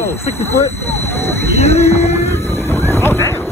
Oh, 60 foot. Oh, damn.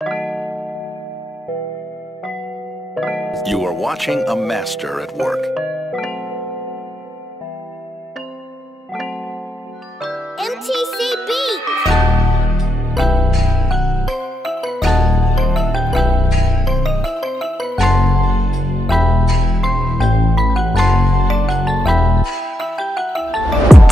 Thank you. You are watching a master at work.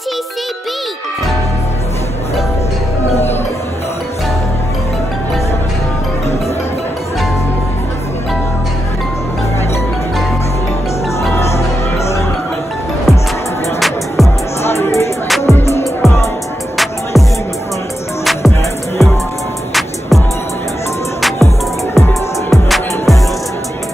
TCB.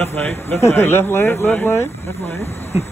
Left lane. Left lane. left lane. Left lane. Left lane.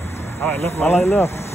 All right, left lane. I like left.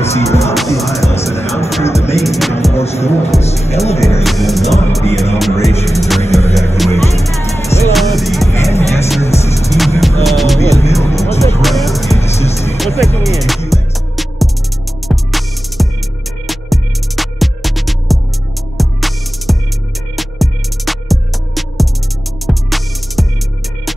Proceed up the aisles and out through the main concourse doors. Elevators will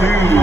two.